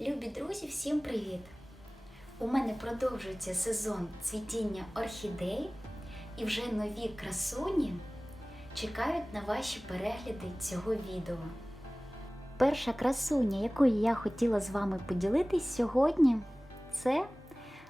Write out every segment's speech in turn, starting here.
Любі друзі, всім привіт! У мене продовжується сезон цвітіння орхідей, і вже нові красуні чекають на ваші перегляди цього відео. Перша красуня, якою я хотіла з вами поділитись сьогодні, це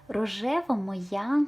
рожева моя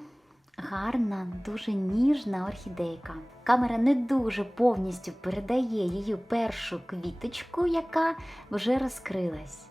гарна, дуже ніжна орхідейка. Камера не дуже повністю передає її першу квіточку, яка вже розкрилась.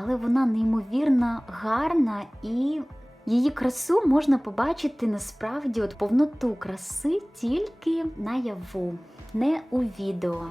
Але вона неймовірно гарна і її красу можна побачити насправді от повноту краси тільки наяву, не у відео.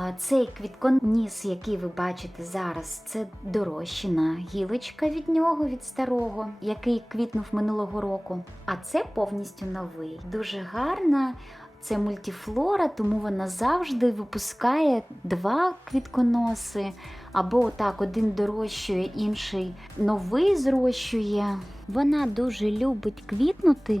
Цей квітконіс, який ви бачите зараз, це дорощена гілочка від нього, від старого, який квітнув минулого року. А це повністю новий. Дуже гарна. Це мультифлора, тому вона завжди випускає два квітконоси. Або отак один дорощує, інший новий зрощує. Вона дуже любить квітнути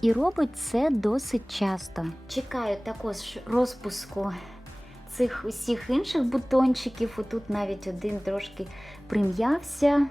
і робить це досить часто. Чекаю також розпуску цих усіх інших бутончиків. Отут навіть один трошки прим'явся,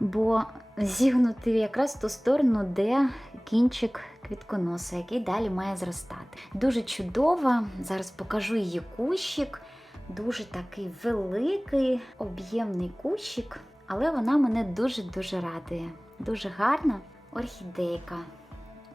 бо зігнутий якраз в ту сторону, де кінчик квітконоса, який далі має зростати. Дуже чудова. Зараз покажу її кущик. Дуже такий великий, об'ємний кущик, але вона мене дуже-дуже радує. Дуже гарна орхідейка,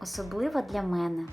особлива для мене.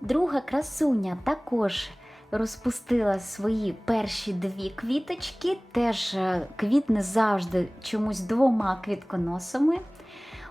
Друга красуня також розпустила свої перші дві квіточки, теж е, квітне завжди чомусь двома квітконосами.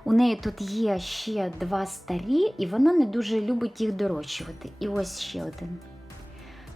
У неї тут є ще два старі, і вона не дуже любить їх дорощувати. І ось ще один.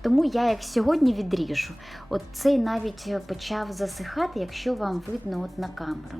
Тому я їх сьогодні відріжу. От цей навіть почав засихати, якщо вам видно от на камеру.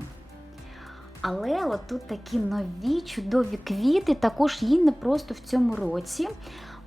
Але тут такі нові чудові квіти, також їй не просто в цьому році.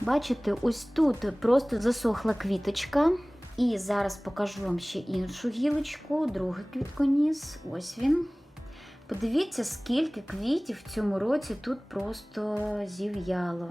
Бачите, ось тут просто засохла квіточка. І зараз покажу вам ще іншу гілочку, другий квітконіс. Ось він. Подивіться, скільки квітів в цьому році тут просто зів'яло.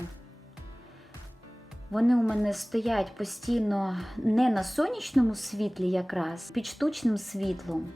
Вони у мене стоять постійно не на сонячному світлі, якраз під штучним світлом.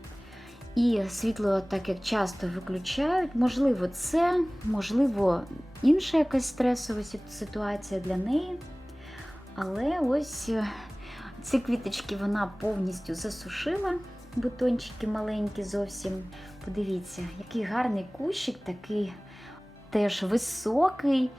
І світло так як часто виключають. Можливо, це, можливо, інша якась стресова ситуація для неї. Але ось е, ці квіточки вона повністю засушила, бутончики маленькі зовсім. Подивіться, який гарний кущик, такий теж високий.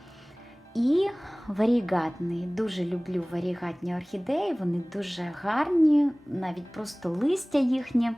І варігатний. Дуже люблю варігатні орхідеї, вони дуже гарні, навіть просто листя їхнє.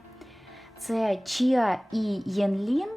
Це Чіа і Єнлін.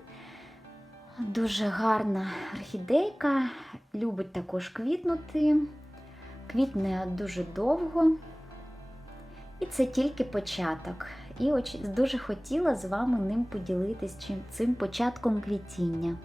Дуже гарна орхідейка, любить також квітнути, квітне дуже довго. І це тільки початок. І дуже хотіла з вами ним поділитись цим початком квітіння.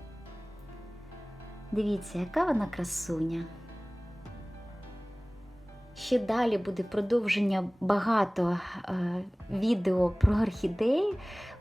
Дивіться, яка вона красуня. Ще далі буде продовження багато е, відео про орхідеї,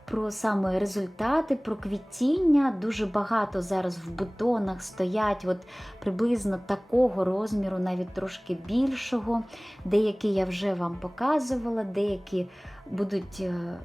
про саме результати, про квітіння. Дуже багато зараз в бутонах стоять от приблизно такого розміру, навіть трошки більшого. Деякі я вже вам показувала, деякі будуть е,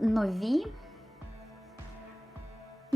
нові.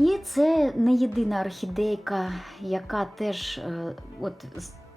І це не єдина орхідейка, яка теж е, от,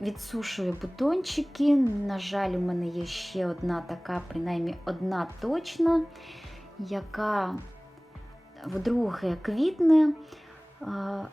відсушує бутончики. На жаль, у мене є ще одна така, принаймні одна точно, яка вдруге квітне, е,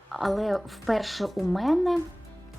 але вперше у мене.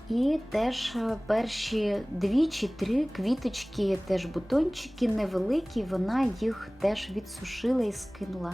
І теж перші дві чи три квіточки, теж бутончики невеликі, вона їх теж відсушила і скинула.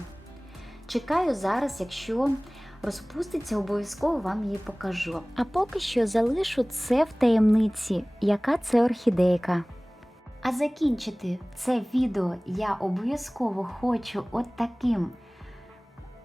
Чекаю зараз, якщо розпуститься, обов'язково вам її покажу. А поки що залишу це в таємниці, яка це орхідейка. А закінчити це відео я обов'язково хочу от таким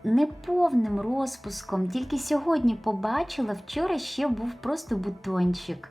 неповним розпуском. Тільки сьогодні побачила, вчора ще був просто бутончик.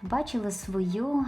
Побачила свою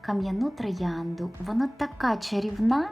кам'яну троянду. Вона така чарівна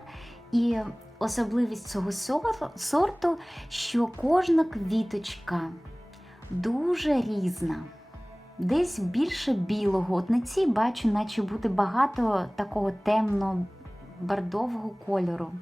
і особливість цього сорту, що кожна квіточка дуже різна. Десь більше білого. От на цій бачу, наче буде багато такого темно-бордового кольору.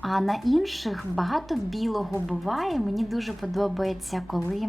А на інших багато білого буває. Мені дуже подобається, коли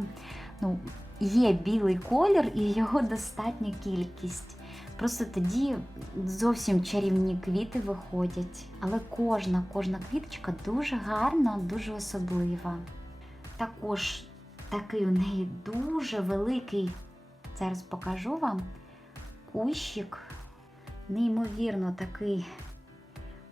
ну, є білий колір і його достатня кількість. Просто тоді зовсім чарівні квіти виходять. Але кожна, кожна квіточка дуже гарна, дуже особлива. Також такий у неї дуже великий, зараз покажу вам, кущик. Неймовірно такий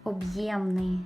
об'ємний.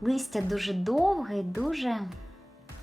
Листя дуже довге і дуже,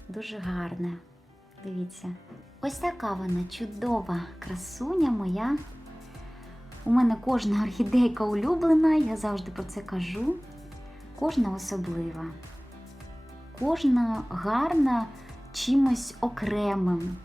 дуже гарне. Дивіться. Ось така вона чудова красуня моя. У мене кожна орхідейка улюблена, я завжди про це кажу. Кожна особлива. Кожна гарна чимось окремим.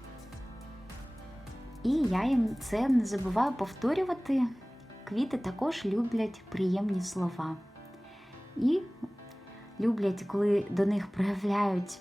І я їм це не забуваю повторювати. Квіти також люблять приємні слова. І люблять, коли до них проявляють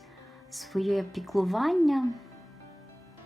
своє піклування,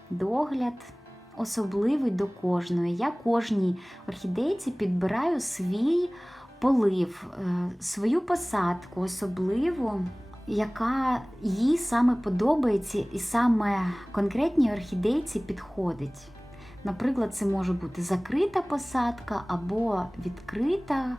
догляд, особливий до кожної. Я кожній орхідейці підбираю свій полив, е, свою посадку особливу, яка їй саме подобається і саме конкретній орхідейці підходить. Наприклад, це може бути закрита посадка або відкрита.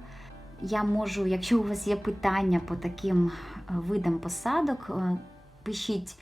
Я можу, якщо у вас є питання по таким е, видам посадок, е, пишіть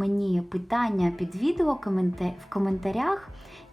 мені питання під відео в коментарях.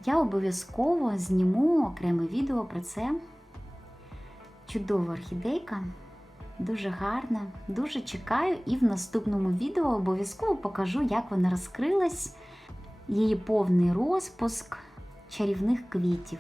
Я обов'язково зніму окреме відео про це. Чудова орхідейка, дуже гарна, дуже чекаю, і в наступному відео обов'язково покажу, як вона розкрилась, її повний розпуск чарівних квітів.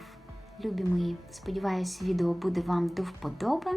Любі мої, сподіваюсь, відео буде вам до вподоби.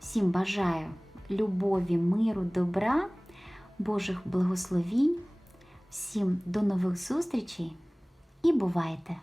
Всім бажаю любові, миру, добра, Божих благословінь. Всім до нових зустрічей і бувайте!